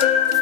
Thank you.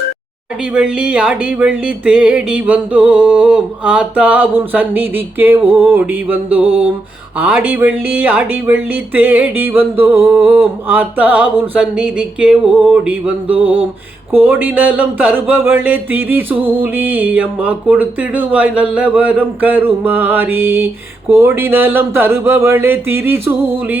ஆடி வெள்ளி ஆடி வெள்ளி தேடி வந்தோம். ஆத்தாவும் சந்நிதிக்கே ஓடி வந்தோம். ஆடி வெள்ளி ஆடி வெள்ளி தேடி வந்தோம். ஆத்தாவும் சந்நிதிக்கே ஓடி வந்தோம். கோடி நலம் தருபவளே திரிசூலி அம்மா கொடுத்திடுவாய் நல்ல வரம் கருமாரி கோடி நலம் தருபவளே திரிசூலி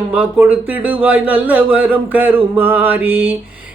அம்மா கொடுத்திடுவாய் நல்ல வரம் கருமாரி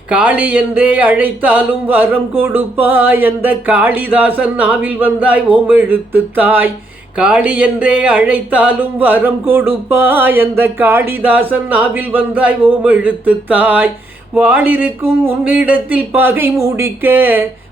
காளி என்றே அழைத்தாலும் வரம் கொடுப்பாய் எந்த காளிதாசன் நாவில் வந்தாய் ஓம் எழுத்து தாய். காளி என்றே அழைத்தாலும் வரம் கொடுப்பாய் எந்த காளிதாசன் நாவில் வந்தாய் ஓம் எழுத்து தாய். வாளிருக்கும் உன்னிடத்தில் பகை மூடிக்க.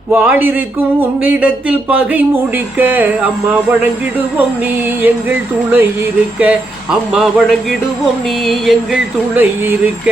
வாளிருக்கும் உன்னிடத்தில் பகை மூடிக்க. அம்மா வணங்கிடுவோம் நீ எங்கள் துணை இருக்க. அம்மா வணங்கிடுவோம் நீ எங்கள் துணை இருக்க.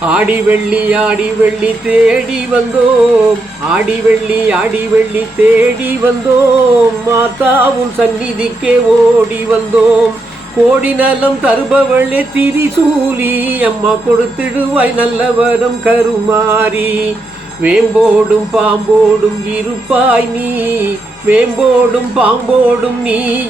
ஆடி வெள்ளி ஆடி வெள்ளி தேடி வந்தோம். ஆடி வெள்ளி ஆடி வெள்ளி தேடி வந்தோம். மாதாவும் சந்நிதிக்கே ஓடி வந்தோம். கோடி நலம் தருபவளே திரிசூலி. அம்மா கொடுத்திடுவாய் நல்ல வரம் கருமாறி. வேம்போடும் பாம்போடும் இருப்பாய் நீ. வேம்போடும் பாம்போடும் நீ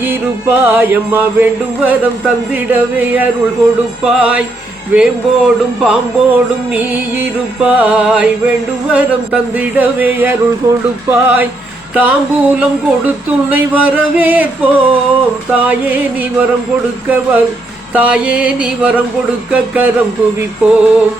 இருப்பாய். அம்மா வேண்டும் வரம் தந்திடவே அருள் கொடுப்பாய். வேம்போடும் பாம்போடும் நீ இருப்பாய். வேண்டுவரம் தந்திடவே அருள் கொடுப்பாய். தாம்பூலம் கொடுத்துன்னை வரவேற்போம். தாயே நீ வரம் கொடுக்க வ- தாயே நீ வரம் கொடுக்க கரம் குவிப்போம்.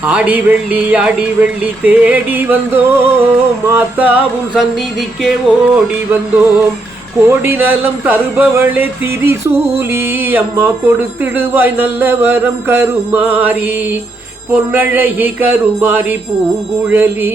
ஆடி வெள்ளி ஆடி வெள்ளி தேடி வந்தோம். மாதாவும் சந்நிதிக்கே ஓடி வந்தோம். கோடி நலம் தருபவளே திரிசூலி. அம்மா கொடுத்திடுவாய் நல்ல வரம் கருமாரி பொன்னழகி கருமாரி பூங்குழலி.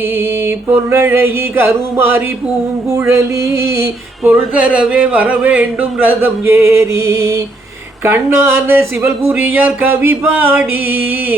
பொன்னழகி கருமாரி பூங்குழலி. பொருள் தரவே வர வேண்டும் ரதம் ஏறி. கண்ணான சிவல்புரியார் கவி பாடி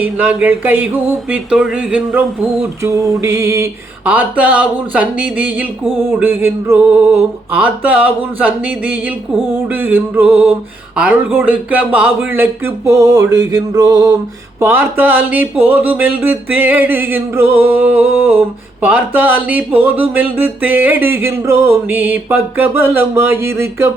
நாங்கள் கைகூப்பி தொழுகின்றோம் பூச்சூடி. ஆத்தாவும் சந்நிதியில் கூடுகின்றோம் ஆத்தாவும் சந்நிதியில் கூடுகின்றோம். அருள் கொடுக்க மாவிளக்கு போடுகின்றோம். பார்த்தால் நீ போதுமென்று தேடுகின்றோம். பார்த்தால் நீ போதுமென்று தேடுகின்றோம். நீ பக்கபலமாயிருக்க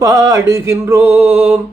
பாடுகின்றோம்.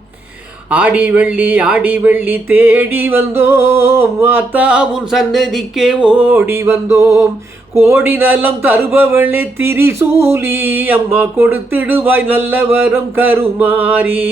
ஆடி வெள்ளி ஆடி வெள்ளி தேடி வந்தோம். மாத்தாவும் சன்னதிக்கே ஓடி வந்தோம். கோடி நலம் தருபவளே திரிசூலி. அம்மா கொடுத்திடுவாய் நல்ல வரம் கருமாரி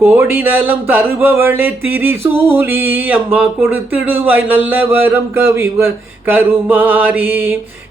கோடி நலம் தருபவளே திரிசூலி. அம்மா கொடுத்திடுவாய் நல்ல வரம் கவிவ கருமாரி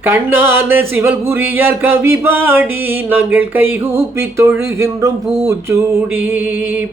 கண்ணான சிவல்புரியார் கவி பாடி நாங்கள் கைகூப்பி தொழுகின்றோம் பூச்சூடி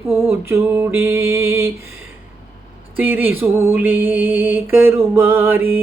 பூச்சூடி. திரிசூலி கருமாரி